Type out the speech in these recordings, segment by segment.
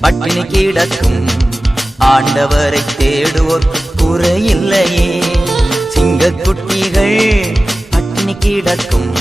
பட்டினி கிடக்கும். ஆண்டவரை தேடுவோர் குறையில்லையே. சிங்கக்குட்டிகள் பட்டினி கிடக்கும்.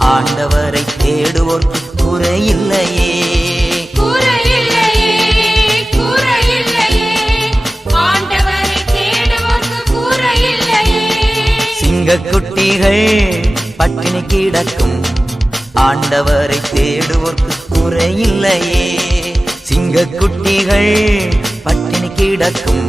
ஆண்டவரை தேடுவோர் குறையில்லையே. கூரையில்லையே. சிங்கக்குட்டிகள் பட்டினி கிடக்கும். ஆண்டவரை தேடுவோர்க்கு குறையில்லையே. சிங்க குட்டிகள் பட்டினி கிடக்கும்.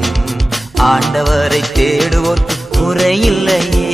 ஆண்டவரை தேடுவோர்க்கு குறையில்லையே.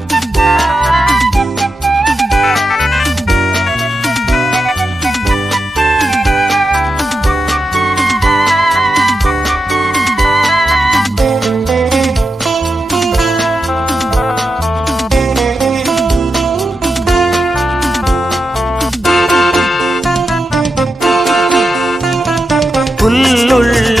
புல்லுள்ள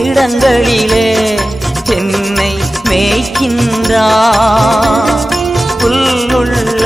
இடங்களிலே என்னை மேய்க்கின்றார் புல்லுள்ள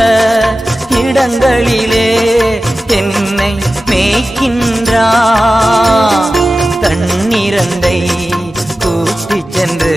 இடங்களிலே என்னை மேய்க்கின்றார் தண்ணீரண்டை கூட்டிச் சென்று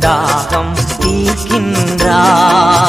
தாகம் தீர்க்கின்றார்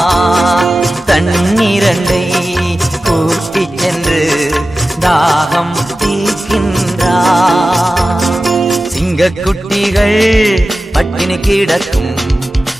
பட்டினி கிடக்கும்.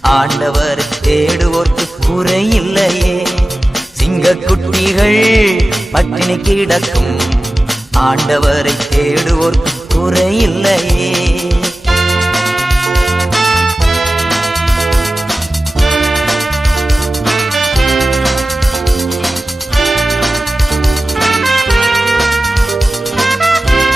ஆண்டவர் தேடுவோர்க்கு குறையில்லையே. சிங்கக்குட்டிகள் பட்டினி கிடக்கும். ஆண்டவரை தேடுவோர்க்கு குறையில்லையே.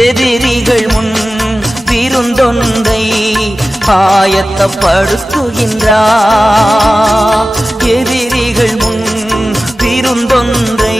எதிரிகள் முன் விருந்தொன்றை ஆயத்தப்படுத்துகின்றார் எதிரிகள் முன் விருந்தொன்றை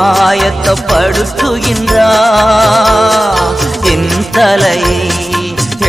ஆயத்தப்படுத்துகின்றார் என் தலையை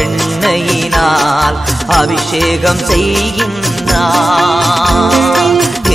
எண்ணெயினால் அபிஷேகம் செய்கின்றார்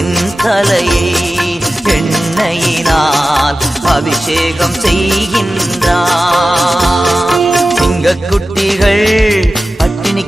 என் தலையை எண்ணெயினால் அபிஷேகம் செய்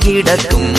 கிடக்கும்.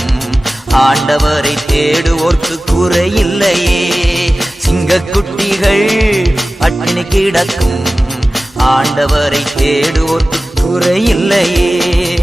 ஆண்டவரை தேடுவோர்க்கு குறையில்லையே சிங்கக்குட்டிகள் பட்டினி கிடக்கும். ஆண்டவரை தேடுவோர்க்கு குறையில்லையே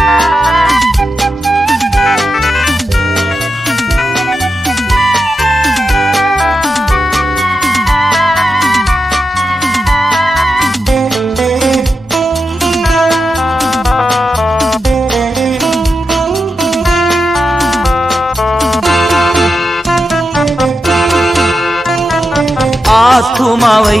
ஆத்துமாவை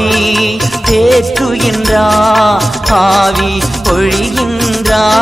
தேற்றுகின்றார் ஆவி பொழிகின்றார்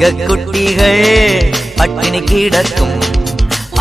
சிங்க குட்டிகள் பட்டினி கிடக்கும்.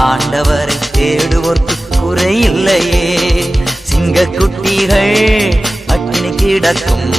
ஆண்டவரை தேடுவோர்க்கு குறையில்லையே சிங்கக்குட்டிகள் பட்டினி கிடக்கும்.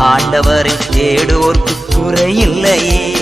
ஆண்டவரை தேடுவோர்க்கு குறையில்லையே